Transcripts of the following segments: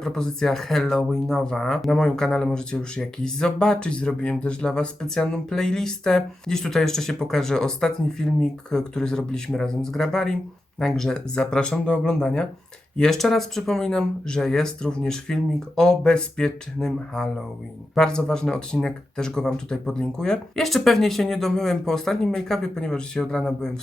propozycja Halloweenowa. Na moim kanale możecie już jakiś zobaczyć. Zrobiłem też dla Was specjalną playlistę. Dziś tutaj jeszcze się pokaże ostatni filmik, który zrobiliśmy razem z Grabari. Także zapraszam do oglądania. Jeszcze raz przypominam, że jest również filmik o bezpiecznym Halloween. Bardzo ważny odcinek, też go Wam tutaj podlinkuję. Jeszcze pewnie się nie domyłem po ostatnim make-upie, ponieważ dzisiaj od rana byłem w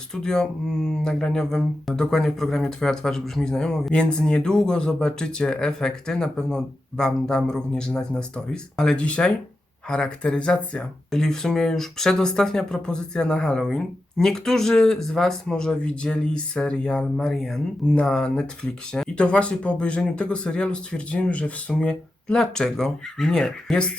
studio mm, nagraniowym, dokładnie w programie Twoja twarz brzmi znajomo, więc niedługo zobaczycie efekty, na pewno Wam dam również znać na stories. Ale dzisiaj charakteryzacja, czyli w sumie już przedostatnia propozycja na Halloween. Niektórzy z Was może widzieli serial Marianne na Netflixie i to właśnie po obejrzeniu tego serialu stwierdziłem, że w sumie dlaczego nie? Jest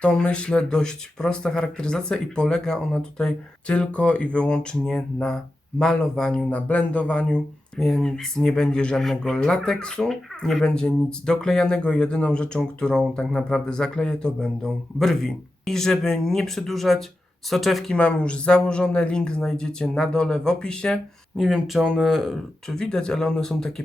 to myślę dość prosta charakteryzacja i polega ona tutaj tylko i wyłącznie na malowaniu, na blendowaniu, więc nie będzie żadnego lateksu, nie będzie nic doklejanego. Jedyną rzeczą, którą tak naprawdę zakleję, to będą brwi. I żeby nie przedłużać, soczewki mam już założone, link znajdziecie na dole w opisie. Nie wiem, czy one, czy widać, ale one są takie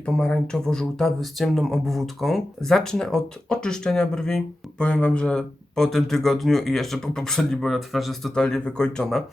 pomarańczowo-żółtawe z ciemną obwódką. Zacznę od oczyszczenia brwi. Powiem Wam, że po tym tygodniu i jeszcze po poprzednim moja twarz jest totalnie wykończona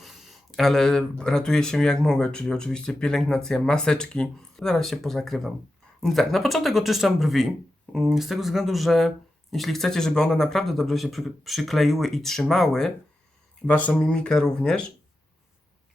ale ratuję się jak mogę, czyli oczywiście pielęgnacja, maseczki. Zaraz się pozakrywam. Tak, na początek oczyszczam brwi, mm, z tego względu, że jeśli chcecie, żeby one naprawdę dobrze się przy, przykleiły i trzymały, waszą mimikę również,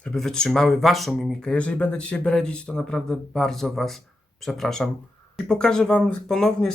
żeby wytrzymały waszą mimikę, jeżeli będę dzisiaj bredzić, to naprawdę bardzo was przepraszam. I pokażę wam ponownie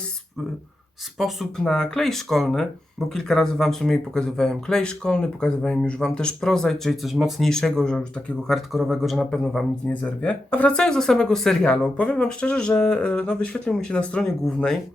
sposób na klej szkolny, bo kilka razy Wam w sumie pokazywałem klej szkolny, pokazywałem już Wam też prozaj, czyli coś mocniejszego, że już takiego hardkorowego, że na pewno Wam nic nie zerwie. A wracając do samego serialu, powiem Wam szczerze, że e, no, wyświetlił mi się na stronie głównej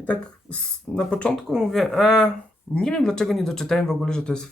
i tak na początku mówię, a nie wiem dlaczego nie doczytałem w ogóle, że to jest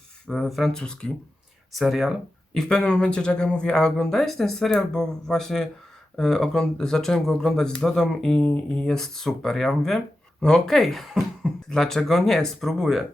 e, francuski serial. I w pewnym momencie Jaga mówi, a oglądałeś ten serial, bo właśnie ogląd- zacząłem go oglądać z Dodą i, i jest super. Ja mówię, no okej, dlaczego nie, spróbuję.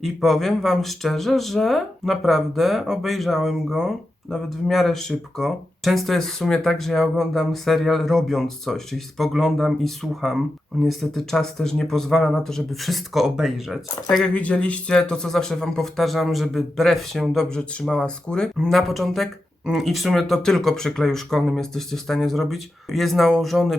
I powiem Wam szczerze, że naprawdę obejrzałem go nawet w miarę szybko. Często jest w sumie tak, że ja oglądam serial robiąc coś, czyli spoglądam i słucham. Niestety czas też nie pozwala na to, żeby wszystko obejrzeć. Tak jak widzieliście, to co zawsze Wam powtarzam, żeby brew się dobrze trzymała skóry. Na początek i w sumie to tylko przy kleju szkolnym jesteście w stanie zrobić. Jest nałożony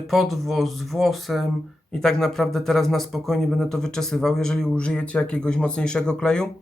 podwłos z włosem i tak naprawdę teraz na spokojnie będę to wyczesywał. Jeżeli użyjecie jakiegoś mocniejszego kleju,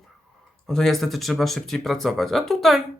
no to niestety trzeba szybciej pracować. A tutaj,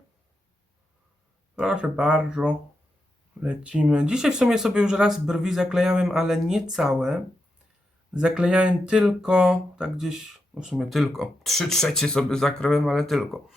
proszę bardzo, lecimy. Dzisiaj w sumie sobie już raz brwi zaklejałem, ale nie całe. Zaklejałem tylko, tak gdzieś, no w sumie tylko, trzy trzecie sobie zakryłem, ale tylko.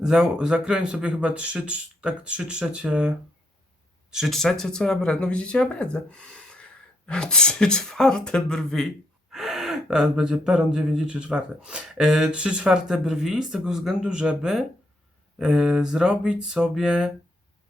Za, zakryłem sobie chyba trzy, trz- tak trzy trzecie, trzy trzecie, co ja bredzę? No widzicie, ja bredzę. Trzy czwarte brwi. Teraz będzie peron 9 i 3 czwarte. E, Trzy czwarte brwi z tego względu, żeby e, zrobić sobie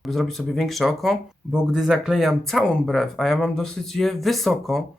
zrobić sobie większe oko, bo gdy zaklejam całą brew, a ja mam dosyć je wysoko,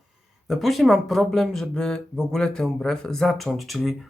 no później mam problem, żeby w ogóle tę brew zacząć, czyli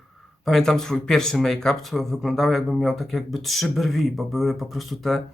pamiętam swój pierwszy make-up, co wyglądało jakbym miał tak jakby trzy brwi, bo były po prostu te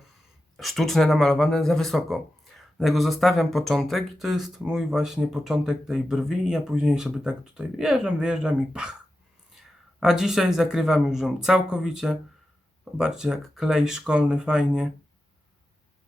sztuczne namalowane za wysoko. Dlatego zostawiam początek i to jest mój właśnie początek tej brwi ja później sobie tak tutaj wjeżdżam, wyjeżdżam i pach. A dzisiaj zakrywam już ją całkowicie. Zobaczcie jak klej szkolny fajnie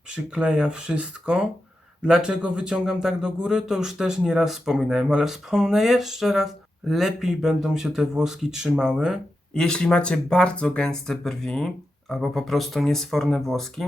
przykleja wszystko. Dlaczego wyciągam tak do góry, to już też nieraz wspominałem, ale wspomnę jeszcze raz. Lepiej będą się te włoski trzymały. Jeśli macie bardzo gęste brwi, albo po prostu niesforne włoski,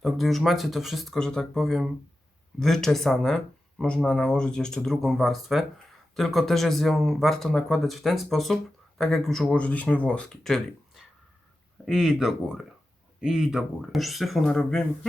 to gdy już macie to wszystko, że tak powiem, wyczesane, można nałożyć jeszcze drugą warstwę, tylko też jest ją warto nakładać w ten sposób, tak jak już ułożyliśmy włoski, czyli i do góry, i do góry. Już syfu narobiłem.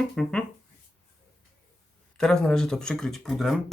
Teraz należy to przykryć pudrem,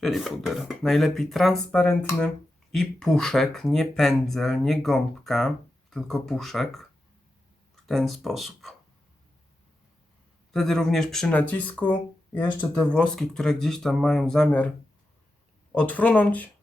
czyli puder najlepiej transparentny i puszek, nie pędzel, nie gąbka, tylko puszek w ten sposób. Wtedy również przy nacisku jeszcze te włoski, które gdzieś tam mają zamiar odfrunąć,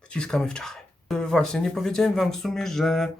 wciskamy w czachy. Właśnie, nie powiedziałem Wam w sumie, że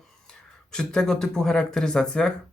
przy tego typu charakteryzacjach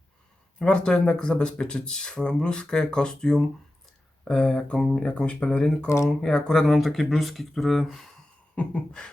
warto jednak zabezpieczyć swoją bluzkę, kostium e, jaką, jakąś pelerynką. Ja akurat mam takie bluzki, które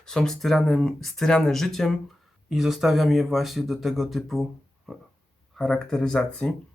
są styranem, styrane życiem i zostawiam je właśnie do tego typu charakteryzacji.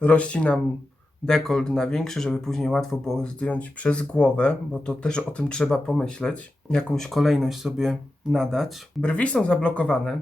Rozcinam dekolt na większy, żeby później łatwo było zdjąć przez głowę, bo to też o tym trzeba pomyśleć. Jakąś kolejność sobie nadać. Brwi są zablokowane,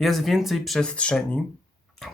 jest więcej przestrzeni.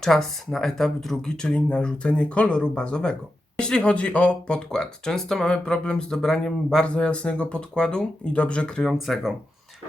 Czas na etap drugi, czyli narzucenie koloru bazowego. Jeśli chodzi o podkład, często mamy problem z dobraniem bardzo jasnego podkładu i dobrze kryjącego.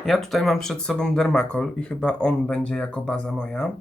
Ja tutaj mam przed sobą Dermacol i chyba on będzie jako baza moja.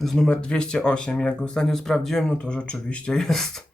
Jest numer 208. Jak go ostatnio sprawdziłem, no to rzeczywiście jest,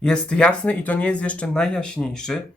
jest jasny i to nie jest jeszcze najjaśniejszy.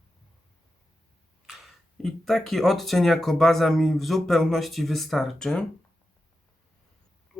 I taki odcień jako baza mi w zupełności wystarczy.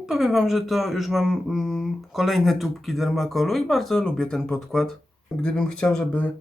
Powiem Wam, że to już mam mm, kolejne tubki Dermacolu i bardzo lubię ten podkład. Gdybym chciał, żeby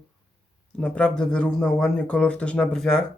naprawdę wyrównał ładnie kolor też na brwiach,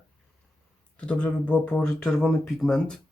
to dobrze by było położyć czerwony pigment.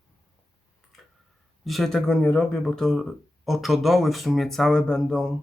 Dzisiaj tego nie robię, bo to oczodoły w sumie całe będą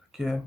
takie.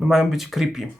No mają być creepy.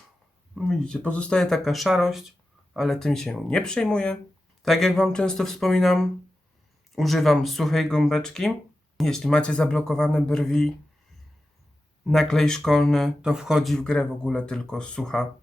No widzicie, pozostaje taka szarość, ale tym się nie przejmuję. Tak jak Wam często wspominam, używam suchej gąbeczki. Jeśli macie zablokowane brwi, naklej szkolny, to wchodzi w grę w ogóle tylko sucha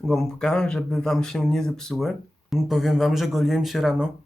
gąbka, żeby Wam się nie zepsuły. Powiem Wam, że goliłem się rano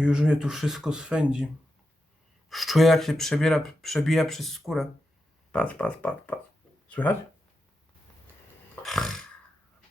już mnie tu wszystko swędzi. Już czuję jak się przebiera, przebija przez skórę. Patrz, patrz, patrz, patrz. Słychać?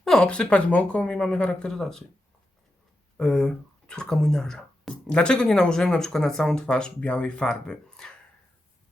No, obsypać mąką i mamy charakteryzację. Yy, córka młynarza. Dlaczego nie nałożyłem na przykład na całą twarz białej farby?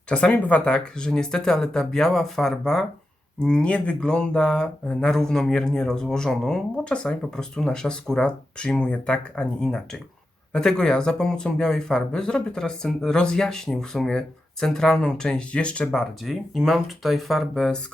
Czasami bywa tak, że niestety, ale ta biała farba nie wygląda e, na równomiernie rozłożoną, bo czasami po prostu nasza skóra przyjmuje tak, a nie inaczej. Dlatego ja za pomocą białej farby zrobię teraz, rozjaśnię w sumie centralną część jeszcze bardziej i mam tutaj farbę z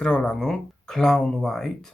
Clown White.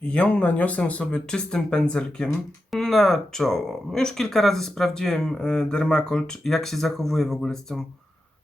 Ją naniosę sobie czystym pędzelkiem na czoło. Już kilka razy sprawdziłem e, Dermacol, jak się zachowuje w ogóle z,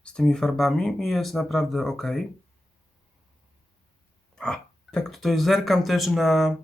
z tymi farbami i jest naprawdę ok. A, tak tutaj zerkam też na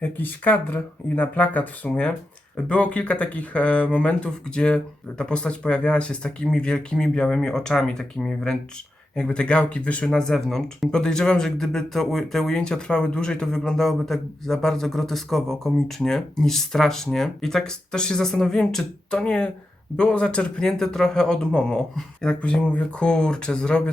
jakiś kadr i na plakat w sumie. Było kilka takich e, momentów, gdzie ta postać pojawiała się z takimi wielkimi białymi oczami, takimi wręcz jakby te gałki wyszły na zewnątrz. Podejrzewam, że gdyby to, te ujęcia trwały dłużej, to wyglądałoby tak za bardzo groteskowo, komicznie, niż strasznie. I tak też się zastanowiłem, czy to nie było zaczerpnięte trochę od Momo. I tak później mówię, kurczę, zrobię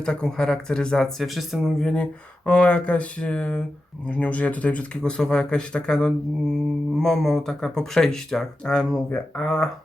taką charakteryzację. Wszyscy mówili, o jakaś, e, już nie użyję tutaj brzydkiego słowa, jakaś taka no, mm, Momo, taka po przejściach. A mówię, a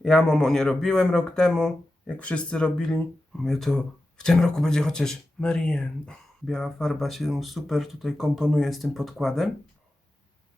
ja Momo nie robiłem rok temu, jak wszyscy robili. Mówię, to w tym roku będzie chociaż Marianne. Biała farba się super tutaj komponuje z tym podkładem.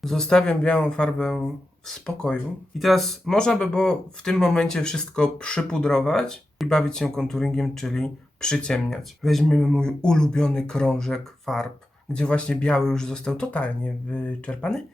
Zostawiam białą farbę w spokoju. I teraz można by było w tym momencie wszystko przypudrować i bawić się konturingiem, czyli przyciemniać. Weźmiemy mój ulubiony krążek farb, gdzie właśnie biały już został totalnie wyczerpany,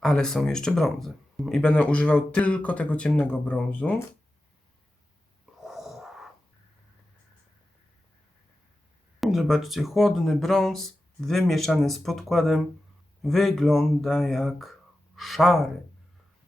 ale są jeszcze brązy. I będę używał tylko tego ciemnego brązu. Zobaczcie, chłodny brąz wymieszany z podkładem wygląda jak szary.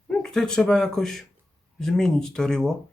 No tutaj trzeba jakoś zmienić to ryło.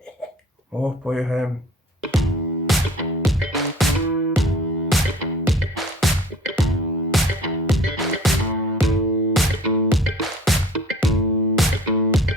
O, pojechałem.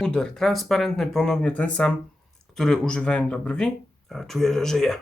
Puder transparentny, ponownie ten sam, który używałem do brwi. A czuję, że żyje.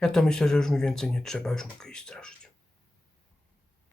Ja to myślę, że już mi więcej nie trzeba, już mogę iść straszyć.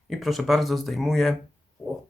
I proszę bardzo, zdejmuję. O.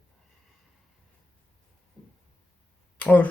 O, już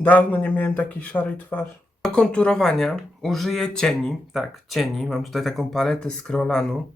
dawno nie miałem takiej szarej twarzy. Do konturowania użyję cieni. Tak, cieni. Mam tutaj taką paletę z Krolanu.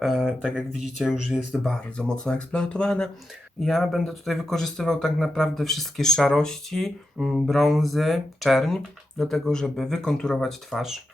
E, tak jak widzicie, już jest bardzo mocno eksploatowana. Ja będę tutaj wykorzystywał tak naprawdę wszystkie szarości, mm, brązy, czerń, do tego, żeby wykonturować twarz.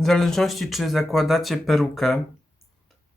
W zależności czy zakładacie perukę,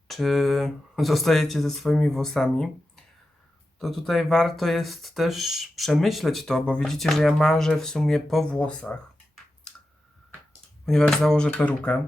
czy zostajecie ze swoimi włosami, to tutaj warto jest też przemyśleć to, bo widzicie, że ja marzę w sumie po włosach. Ponieważ założę perukę.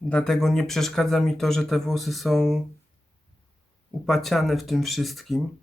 Dlatego nie przeszkadza mi to, że te włosy są upaciane w tym wszystkim.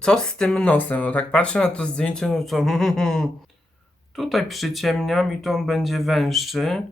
Co z tym nosem? No tak patrzę na to zdjęcie, no to tutaj przyciemniam i to on będzie węższy.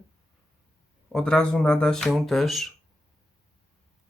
Od razu nada się też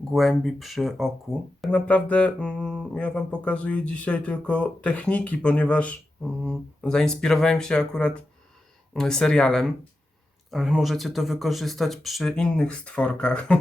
głębi przy oku. Tak naprawdę mm, ja Wam pokazuję dzisiaj tylko techniki, ponieważ mm, zainspirowałem się akurat mm, serialem, ale możecie to wykorzystać przy innych stworkach.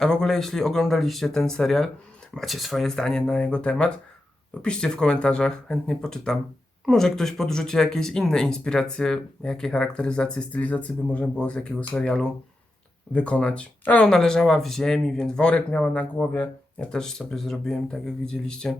A w ogóle, jeśli oglądaliście ten serial, macie swoje zdanie na jego temat, piszcie w komentarzach, chętnie poczytam. Może ktoś podrzuci jakieś inne inspiracje, jakie charakteryzacje, stylizacje by można było z jakiego serialu wykonać. Ale ona leżała w ziemi, więc worek miała na głowie. Ja też sobie zrobiłem, tak jak widzieliście.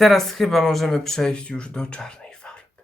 Teraz chyba możemy przejść już do czarnej farby.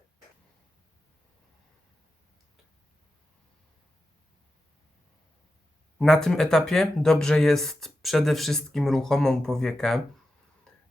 Na tym etapie dobrze jest przede wszystkim ruchomą powiekę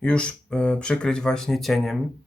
już e, przykryć właśnie cieniem.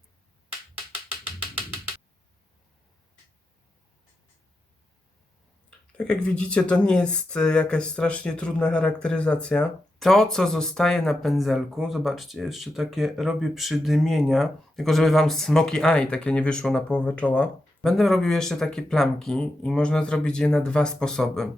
Tak jak widzicie, to nie jest e, jakaś strasznie trudna charakteryzacja. To, co zostaje na pędzelku, zobaczcie, jeszcze takie robię przydymienia, tylko żeby wam smoky eye takie nie wyszło na połowę czoła. Będę robił jeszcze takie plamki i można zrobić je na dwa sposoby.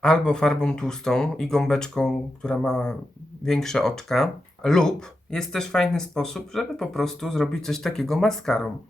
Albo farbą tłustą i gąbeczką, która ma większe oczka, lub jest też fajny sposób, żeby po prostu zrobić coś takiego maskarą.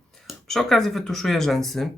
Przy okazji wytuszuję rzęsy,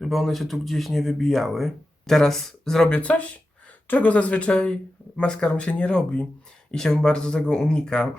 żeby one się tu gdzieś nie wybijały. Teraz zrobię coś, czego zazwyczaj maskarą się nie robi i się bardzo tego unika.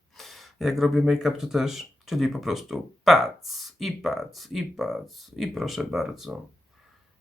Jak robię make-up to też, czyli po prostu pac i pac i pac i proszę bardzo.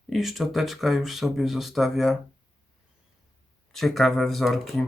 I szczoteczka już sobie zostawia ciekawe wzorki.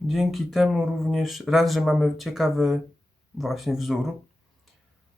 Dzięki temu również raz, że mamy ciekawy właśnie wzór.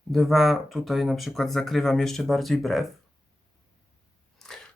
Dwa, tutaj na przykład zakrywam jeszcze bardziej brew.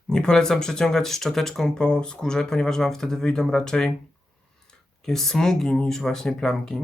Nie polecam przeciągać szczoteczką po skórze, ponieważ Wam wtedy wyjdą raczej takie smugi niż właśnie plamki.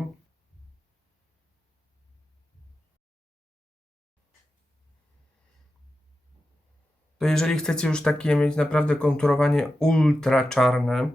To jeżeli chcecie już takie mieć naprawdę konturowanie ultra czarne,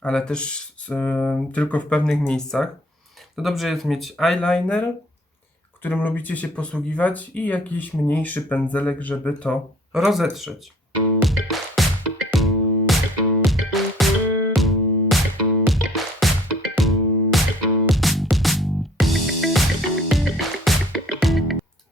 ale też e, tylko w pewnych miejscach, to dobrze jest mieć eyeliner, którym lubicie się posługiwać i jakiś mniejszy pędzelek, żeby to rozetrzeć.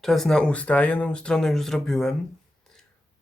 Czas na usta. Jedną stronę już zrobiłem.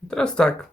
Teraz tak.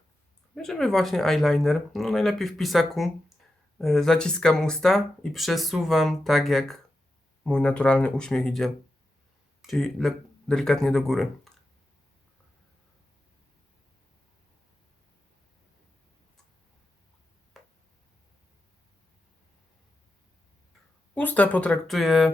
Bierzemy właśnie eyeliner. No najlepiej w pisaku. E, Zaciskam usta i przesuwam tak, jak mój naturalny uśmiech idzie. Czyli delikatnie do góry. Usta potraktuję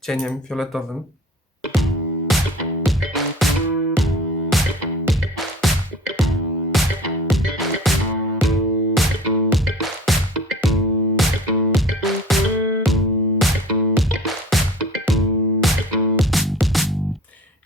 cieniem fioletowym.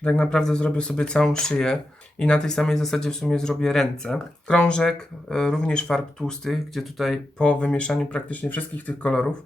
Tak naprawdę zrobię sobie całą szyję i na tej samej zasadzie w sumie zrobię ręce. Krążek, e, również farb tłustych, gdzie tutaj po wymieszaniu praktycznie wszystkich tych kolorów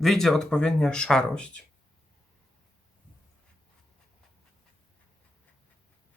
wyjdzie odpowiednia szarość.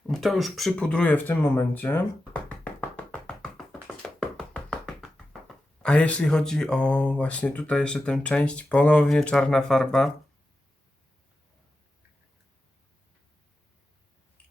I to już przypudruję w tym momencie. A jeśli chodzi o właśnie tutaj jeszcze tę część, ponownie czarna farba.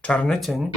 Czarny cień.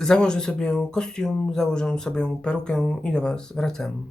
Założę sobie kostium, założę sobie perukę i do Was wracam.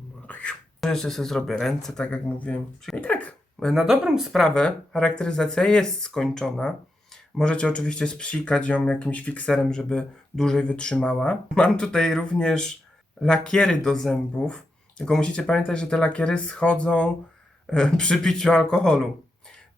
Jeszcze sobie zrobię ręce, tak jak mówiłem. I tak, na dobrą sprawę charakteryzacja jest skończona. Możecie oczywiście spsikać ją jakimś fikserem, żeby dłużej wytrzymała. Mam tutaj również lakiery do zębów. Tylko musicie pamiętać, że te lakiery schodzą e, przy piciu alkoholu.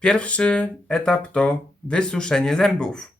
Pierwszy etap to wysuszenie zębów.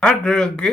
A drugi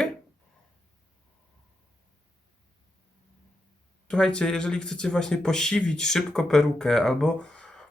Słuchajcie, jeżeli chcecie właśnie posiwić szybko perukę albo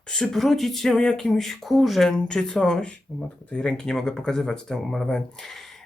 przybrudzić się jakimś kurzem czy coś, o matko, tej ręki nie mogę pokazywać, tę umalowałem,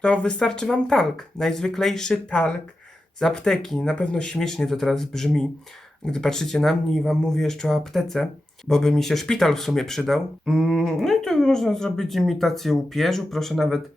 to wystarczy wam talk, najzwyklejszy talk z apteki. Na pewno śmiesznie to teraz brzmi, gdy patrzycie na mnie i wam mówię jeszcze o aptece, bo by mi się szpital w sumie przydał. Mm, no i tu można zrobić imitację upierzu, proszę nawet,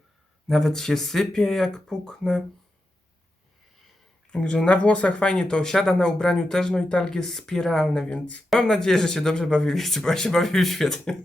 nawet się sypie jak puknę. Także na włosach fajnie to siada, na ubraniu też, no i talk jest spiralny, więc mam nadzieję, że się dobrze bawiliście, bo ja się bawiłem świetnie.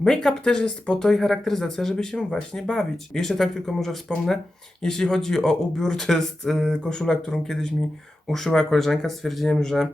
Make-up też jest po to i charakteryzacja, żeby się właśnie bawić. Jeszcze tak tylko może wspomnę, jeśli chodzi o ubiór, to jest y, koszula, którą kiedyś mi uszyła koleżanka. Stwierdziłem, że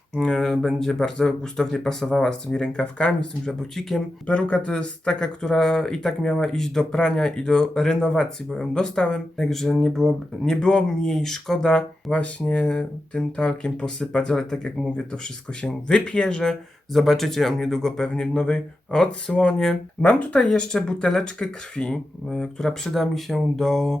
będzie bardzo gustownie pasowała z tymi rękawkami, z tym żabocikiem. Peruka to jest taka, która i tak miała iść do prania i do renowacji, bo ją dostałem, także nie było, nie było mi jej szkoda właśnie tym talkiem posypać, ale tak jak mówię, to wszystko się wypierze. Zobaczycie ją niedługo pewnie w nowej odsłonie. Mam tutaj jeszcze buteleczkę krwi, y, która przyda mi się do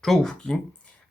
czołówki,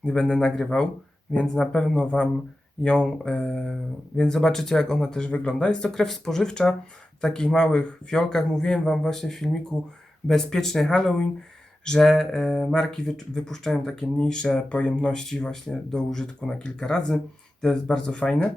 gdy będę nagrywał, więc na pewno Wam ją, e, więc zobaczycie jak ona też wygląda. Jest to krew spożywcza w takich małych fiolkach. Mówiłem Wam właśnie w filmiku Bezpieczny Halloween, że e, marki wy, wypuszczają takie mniejsze pojemności właśnie do użytku na kilka razy. To jest bardzo fajne.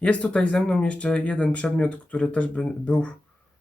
Jest tutaj ze mną jeszcze jeden przedmiot, który też by, był,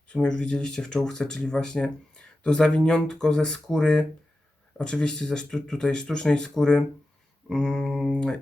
w sumie już widzieliście w czołówce, czyli właśnie to zawiniątko ze skóry, oczywiście ze sztu, tutaj sztucznej skóry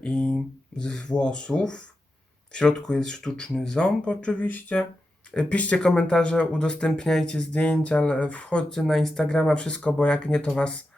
i z włosów. W środku jest sztuczny ząb oczywiście. Piszcie komentarze, udostępniajcie zdjęcia, wchodźcie na Instagrama, wszystko, bo jak nie, to was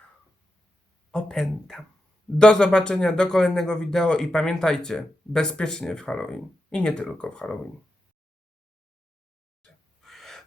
opętam. Do zobaczenia, do kolejnego wideo i pamiętajcie, bezpiecznie w Halloween. I nie tylko w Halloween.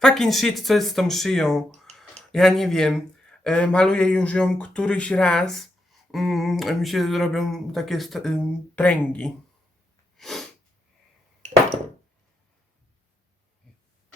Fucking shit, co jest z tą szyją? Ja nie wiem. E, maluję już ją któryś raz. Mm, mi się robią takie ym, pręgi.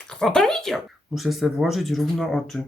Kto to widział? Muszę sobie włożyć równo oczy.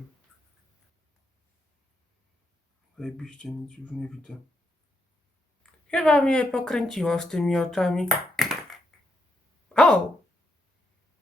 Zajebiście, nic już nie widzę. Chyba mnie pokręciło z tymi oczami. O!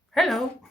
Hello!